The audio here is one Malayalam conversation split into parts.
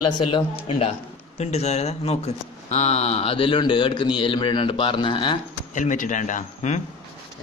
പ്ലസ് ഉണ്ടാ? ഉണ്ട് സാറേ നോക്ക്. ആ അതെല്ലാം ഉണ്ട്. എടുക്ക് നീ ഹെൽമെറ്റ് ഇടാണ്ട് പറഞ്ഞ ഹെൽമെറ്റ് ഇടണ്ട?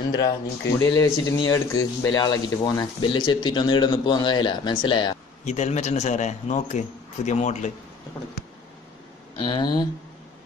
എന്താ നിനക്ക്? മുടിയെല്ലാം വെച്ചിട്ട് നീ എടുക്ക് ബല ആളാക്കിട്ട് പോന്നെ. ബെല്ല ചെത്തിട്ട് ഒന്ന് ഇടന്ന് പോവാൻ കഴിയില്ല മനസ്സിലായ? ഇത് ഹെൽമെറ്റ് തന്നെ സാറേ. നോക്ക് പുതിയ മോഡൽ ഏ?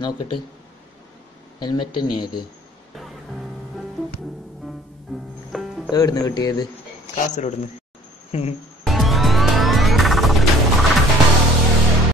നോക്കട്ട്. ഹെൽമെറ്റ് തന്നെയാ ഇത്. എവിടുന്ന് കിട്ടിയത്? കാസർഗോഡ്